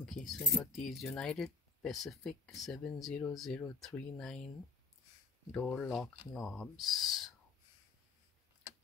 okay so I got these United Pacific 70039 door lock knobs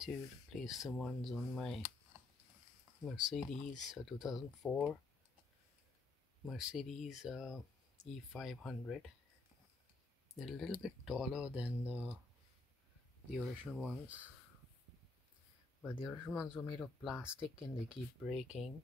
to replace the ones on my Mercedes 2004 Mercedes uh, E500 they're a little bit taller than the the original ones but the original ones were made of plastic and they keep breaking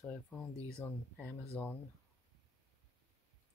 so I found these on Amazon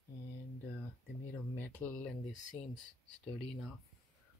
and uh, they're made of metal and they seem sturdy enough.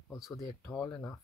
Also they're tall enough.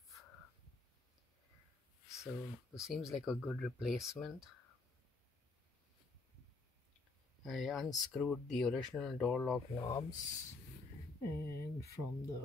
So this seems like a good replacement. I unscrewed the original door lock knobs and from the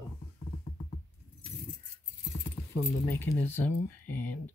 from the mechanism and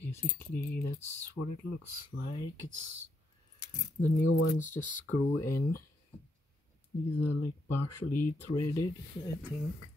basically that's what it looks like. It's the new ones just screw in. These are like partially threaded I think.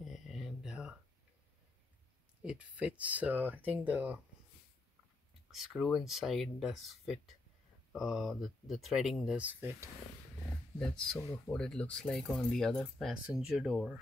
And uh, it fits uh, I think the screw inside does fit uh, the, the threading does fit. That's sort of what it looks like on the other passenger door.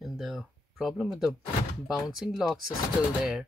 And the problem with the bouncing locks is still there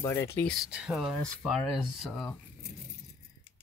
but at least uh, as far as uh,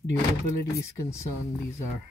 durability is concerned these are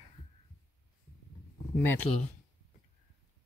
metal.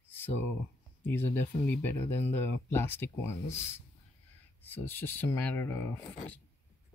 So these are definitely better than the plastic ones. So it's just a matter of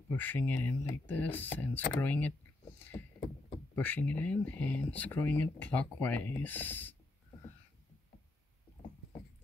pushing it in like this and screwing it pushing it in and screwing it clockwise.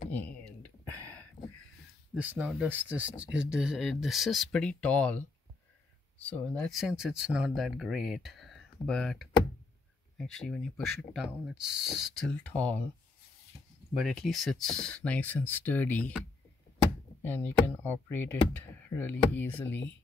And this now does this is this, this is pretty tall. So in that sense it's not that great but actually when you push it down it's still tall but at least it's nice and sturdy and you can operate it really easily.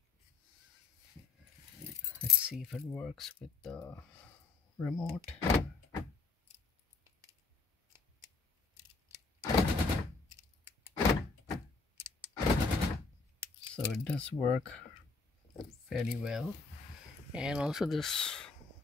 Let's see if it works with the remote. So it does work fairly well. And also this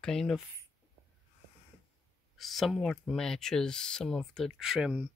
kind of somewhat matches some of the trim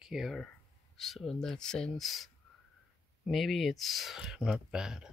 here. So in that sense maybe it's not bad